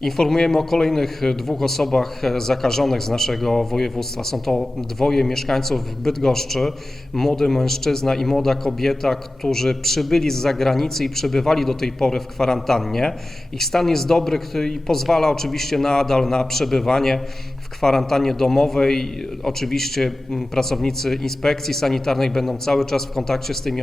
Informujemy o kolejnych dwóch osobach zakażonych z naszego województwa. Są to dwoje mieszkańców Bydgoszczy, młody mężczyzna i młoda kobieta, którzy przybyli z zagranicy i przebywali do tej pory w kwarantannie. Ich stan jest dobry i pozwala oczywiście nadal na przebywanie w kwarantannie domowej. Oczywiście mm, pracownicy inspekcji sanitarnej będą cały czas w kontakcie z tymi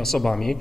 osobami.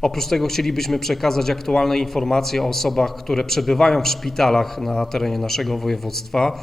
Oprócz tego chcielibyśmy przekazać aktualne informacje o osobach, które przebywają w szpitalach na terenie naszego województwa.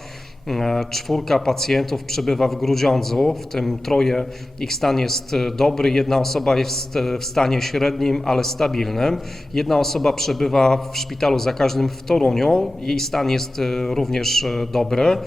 E, Czwórka pacjentów przebywa w Grudziądzu, w tym troje ich stan jest e, dobry. Jedna osoba jest e, w stanie średnim, ale stabilnym. Jedna osoba przebywa w szpitalu zakaźnym w Toruniu. Jej stan jest również dobry.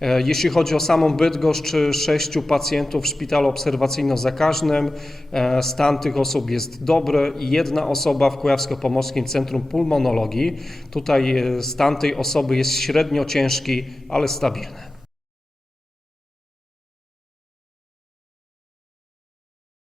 E, Jeśli chodzi o samą Bydgoszcz, sześciu pacjentów w szpitalu obserwacyjno-zakaźnym. E, Stan tych osób jest dobry. Jedna osoba w Kujawsko-Pomorskim Centrum Pulmonologii. Tutaj e, stan tej osoby jest średnio ciężki, ale stabilny.